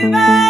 Give it!